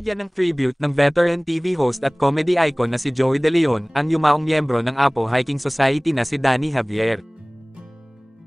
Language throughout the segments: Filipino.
Binigyan ng tribute ng veteran TV host at comedy icon na si Joey De Leon, ang yumaong miyembro ng Apo Hiking Society na si Danny Javier.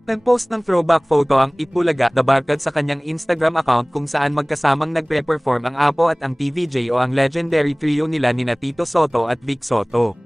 Nag-post ng throwback photo ang Itbulaga the Barkad sa kanyang Instagram account kung saan magkasamang nagpe-perform ang Apo at ang TVJ o ang legendary trio nila ni Tito Soto at Vic Soto.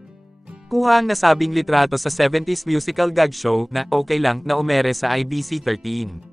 Kuha ang nasabing litrato sa 70s musical gag show na Okay Lang na umere sa IBC 13.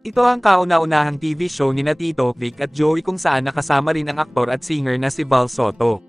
Ito ang kauna-unahang TV show ni Tito, Vic at Joey kung saan nakasama rin ang aktor at singer na si Val Soto.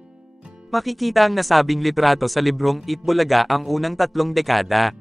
Makikita ang nasabing litrato sa librong Itbulaga ang unang tatlong dekada.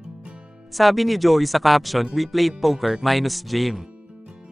Sabi ni Joey sa caption, We played poker minus gym.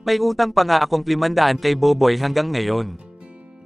May utang pa nga akong 500 kay Boboy hanggang ngayon.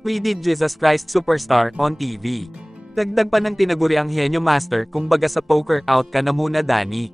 We did Jesus Christ Superstar on TV. Dagdag pa ng tinaguri ang henyo master kung baga sa poker out ka na muna Danny.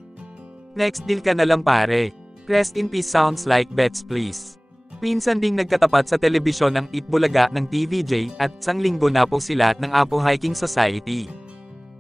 Next deal ka na lang pare. Rest in peace sounds like bets please. Minsan ding nagkatapat sa telebisyon ng Itbulaga ng TVJ at sang linggo na po sila ng Apo Hiking Society.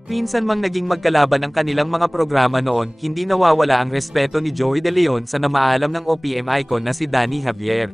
Minsan mang naging magkalaban ang kanilang mga programa noon, hindi nawawala ang respeto ni Joey De Leon sa namaalam ng OPM icon na si Danny Javier.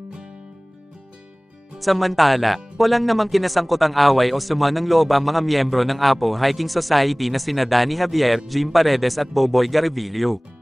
Samantala, walang namang kinasangkot ang away o suma ng loob ang mga miyembro ng Apo Hiking Society na sina Danny Javier, Jim Paredes at Boboy Garvillo.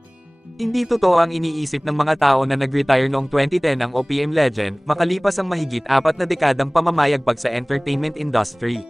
Hindi totoo ang iniisip ng mga tao na nag-retire noong 2010 ang OPM legend, makalipas ang mahigit apat na dekadang pamamayagpag sa entertainment industry.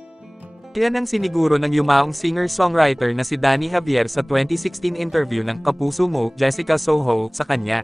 Yan ang siniguro ng yumaong singer-songwriter na si Danny Javier sa 2016 interview ng Kapuso Mo, Jessica Soho, sa kanya.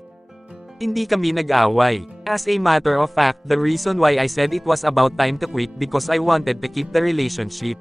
Hindi kami nag-away. As a matter of fact, the reason why I said it was about time to quit because I wanted to keep the relationship.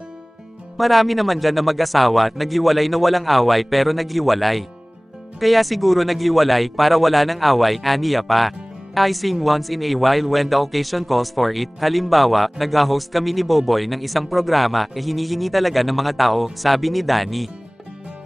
Marami naman dyan na mag-asawa, naghiwalay na walang away pero naghiwalay. Kaya siguro naghiwalay para wala ng away, aniya pa. I sing once in a while when the occasion calls for it. Halimbawa, nag-host kami ni Boboy ng isang programa, eh hinihingi talaga ng mga tao, sabi ni Danny.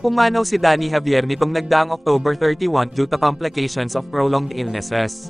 Pumanaw si Danny Javier nitong nagdaang October 31 due to complications of prolonged illnesses.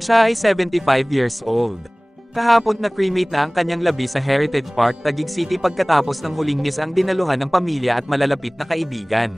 Siya ay 75 years old. Kahapon na cremate na ang kanyang labi sa Heritage Park, Taguig City pagkatapos ng huling miss ang dinaluhan ng pamilya at malalapit na kaibigan.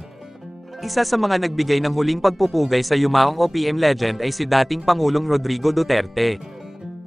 Isa sa mga nagbigay ng huling pagpupugay sa yumaong OPM legend ay si dating Pangulong Rodrigo Duterte.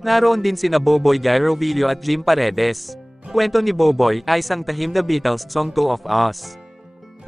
Naroon din sina Boboy Guy Rovillo at Jim Paredes. Kwento ni Boboy, I sang to him the Beatles song Two of Us.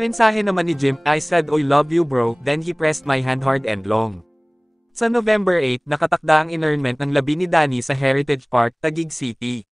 Mensahe naman ni Jim, I said I love you bro, then he pressed my hand hard and long. Sa November 8, nakatakda ang inurnment ng labi ni Danny sa Heritage Park, Taguig City.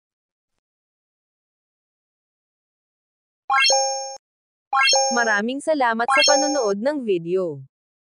Maraming salamat sa panonood ng video.